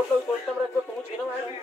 रख के पहुँच ना मारे में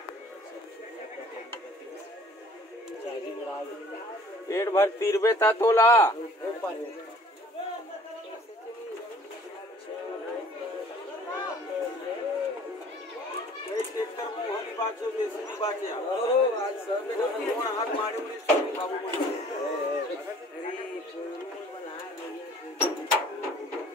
पेट भर तीरबे था तोला ऊपर है। ट्रॅक्टर मोहनी बाजू देसनी बाजू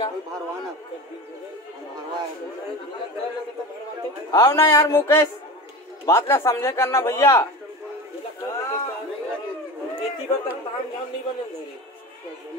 भरवाए आओ ना यार मुकेश बात ना समझे करना भैया। खेती पर तक ताम झाम नहीं बने धरे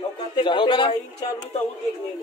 और कहते जाओगे कहते ना? वायरिंग चालू तो वो देख ले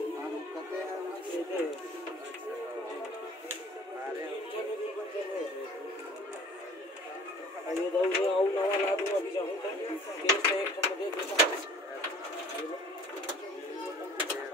ये दो आऊ नवा ला दूँ अभी जाऊँ तो। केस में एक ठंड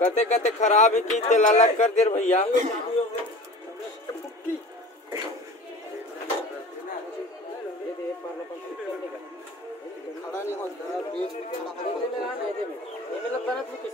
कते कते खराब है की तेल अलग कर दे भैया। दे दे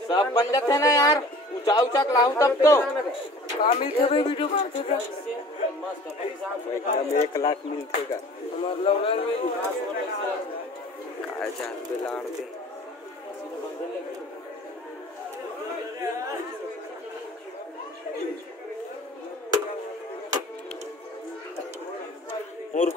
सब बन जाते ना यार ऊँचा ऊँचा लाऊं तब तो। कामिल थे भाई वीडियो बनाते थे। एकदम एक लाख मिलते का। हमार लौड़न में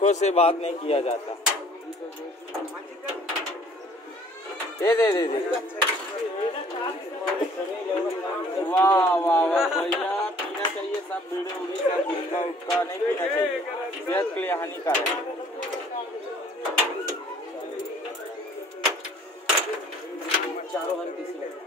होने से बात नहीं किया जाता। दे दे दे दे। वाह वाह वाह भैया पीना चाहिए सब बीड़ी उड़ी सब गुटखा उटका नहीं पीना चाहिए। सेहत के लिए हानिकारक।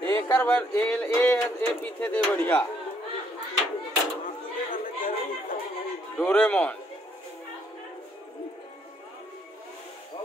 है एकर बर ए ए ए, पीछे दे बढ़िया। डोरेमोन।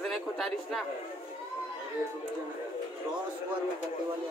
से कुतारिश ना। क्रॉस ओवर में वाले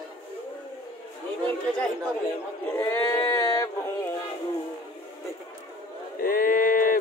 नहीं के जा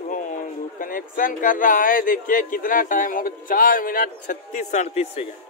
भोंदू कनेक्शन कर रहा है, देखिए कितना टाइम हो गया, चार मिनट छत्तीस सड़तीस सेकेंड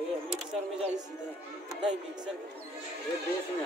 ये मिक्सर में जा सीधा नहीं मिक्सर ये में में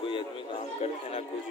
कोई आदमी काम करते ना, कुछ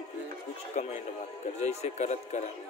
कुछ कमेंट मत कर, जैसे करत करेंगे।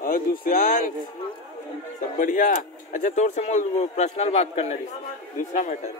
और दुष्यंत सब बढ़िया। अच्छा तोर से मोल पर्सनल बात करने दी दूसरा मैटर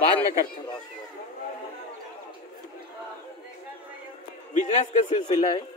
बाद में करते बिज़नेस का सिलसिला है।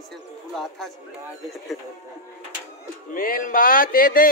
अंडा कैसे फुला मेन बात ये दे।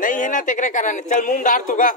नहीं है ना तेकरे कराने चल मुँह डार तुगा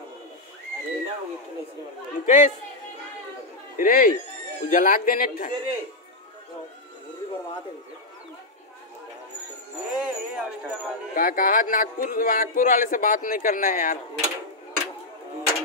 मुकेश रे जलाक देने का कहा नागपुर नागपुर वाले से बात नहीं करना है यार।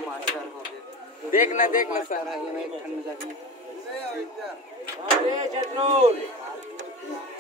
मास्टर हो गए देख ना देख ना है ये ठंड में जाके अरे जटरोल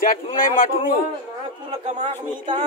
चटू नहीं मटरू। नागपुर कमाक में ही था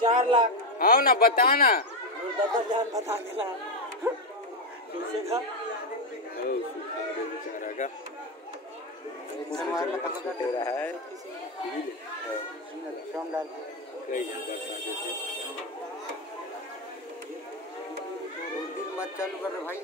चार लाख आओ ना बता ना दादा जान बता देना कैसे का है चालू कर रहे भाई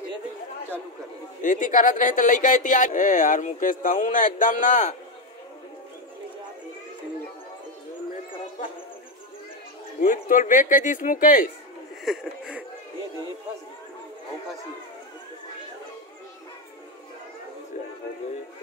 चालू कर एती करत रहे तो आज ए यार मुकेश तहू ना एकदम ना। दूध तोल बेग के दिस मुकेश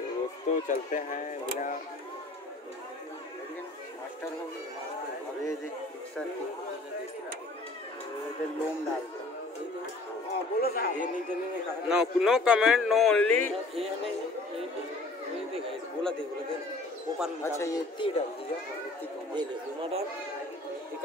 हो तो चलते हैं बिना मास्टर हो लोम डाल no no comment no only ये नहीं ये ये दे गाइस बोला दे बोला दे वो पर अच्छा ये इतनी डाल दीजिए तो ये ले टमाटर की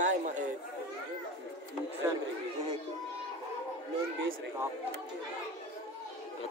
लोन बेच रहे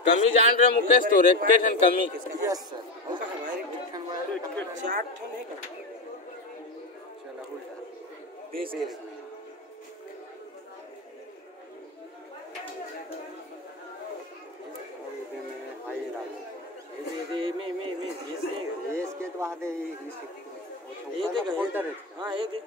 कमी जान रहे मुकेश तो रेपुटेशन कमी यस सर और का चार ठन है चला उल्टा बेच रहे और ये दे दे में में में बेच रहे ये तो दे है हाँ ये दे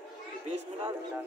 में डाल डाल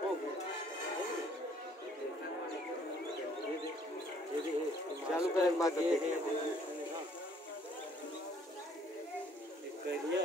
हो चालू करने के बाद तो ये देखने है को। करिए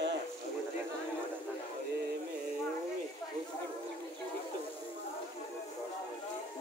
ये में में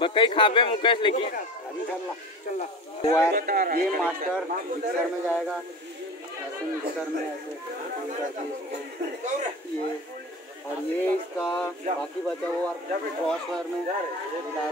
बकई खाबे मुकेश लेकिन अभी ये मास्टर मिक्सर में जाएगा। ऐसे मिक्सर में ऐसे ये और ये इसका बाकी बचा हुआ वायर में डाल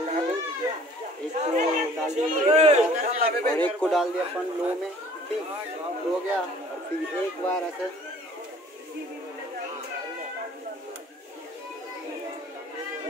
दिए इसको डाल दिए और एक को डाल दिया अपन लो में। ठीक हो गया। फिर एक बार ऐसे।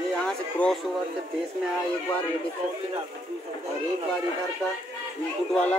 ये यहाँ से क्रॉस ओवर से बेस में आया एक बार, ये और एक बार इधर का इनपुट वाला।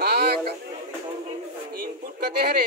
वाला। इनपुट कते हरे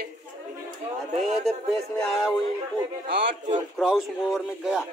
अबे ये बेस में आया वो इनपुट और क्रॉस ओवर में गया।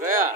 गया।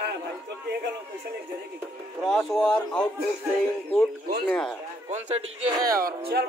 क्रॉस ओवर आउटपुट से इनपुट उसमें आया। कौन सा डीजे है और चल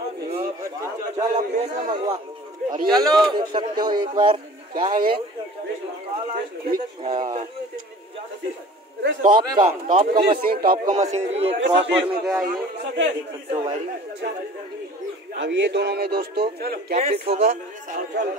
चल अब बेस में मंगवा। और ये चलो। देख सकते हो एक बार क्या है ये? हाँ। टॉप का टॉप का मशीन टॉप का मशीन भी ये क्रॉस ओवर में गया ये। देख सकते हो वायरिंग अब ये दोनों में दोस्तों क्या फिट होगा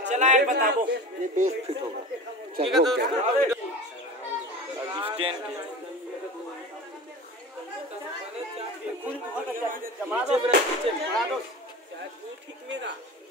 चला एक बता दो ये बेस फिट होगा चलो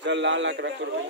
चल लाल लाख रख कर भाई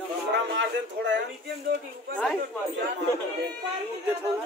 कमरा मार दे थोड़ा यार नीचे में दो टी ऊपर से दो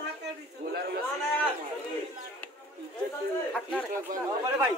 बड़े भाई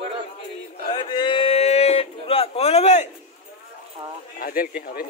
अरे पूरा कौन है बे आदिल के हरे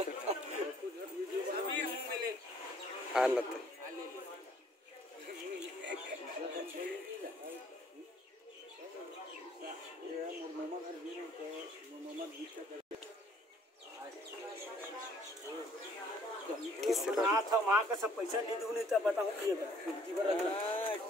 हालत वहाँ का सब पैसा नहीं दूँ नहीं तब बताऊँ ये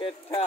टेट्ठा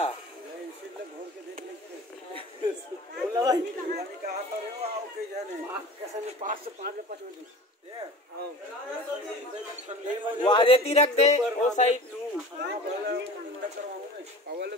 बोला भाई कहा तो रे वो आओ के जाने वहाँ कसम में पाँच सौ पाँच में पचपन दी देती रख दे, वो साइड।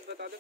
बता दे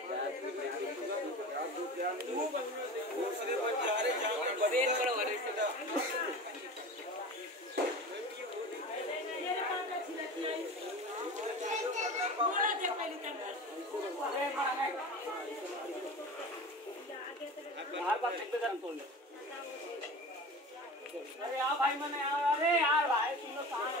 अरे यार, भाई मैंने यार, अरे यार, भाई तुम लोग कहाँ है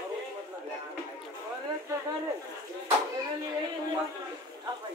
अरे तो अरे मेरे लिए एक मिनट हाँ भाई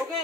ओके